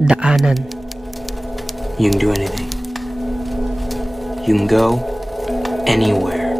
Daanan. You can do anything. You can go anywhere.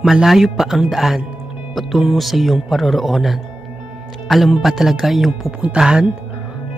Malayo pa ang daan patungo sa iyong paroroonan. Alam mo ba talaga iyong pupuntahan?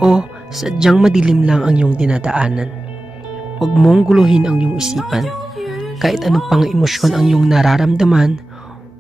O sadyang madilim lang ang iyong dinadaanan? Huwag mong guluhin ang iyong isipan. Kahit anong pang emosyon ang iyong nararamdaman,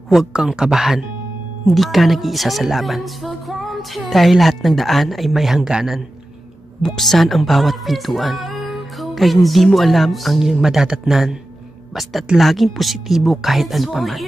huwag kang kabahan. Hindi ka nag-iisa sa laban. Dahil lahat ng daan ay may hangganan. Buksan ang bawat pintuan. Kahit hindi mo alam ang iyong madadatnan. Basta't laging positibo kahit ano paman.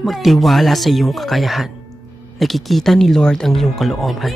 Magtiwala sa iyong kakayahan. Nakikita ni Lord ang iyong kalooban.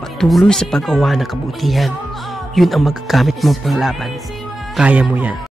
Patuloy sa pag-awa ng kabutihan. Yun ang magagamit mong panglaban. Kaya mo yan.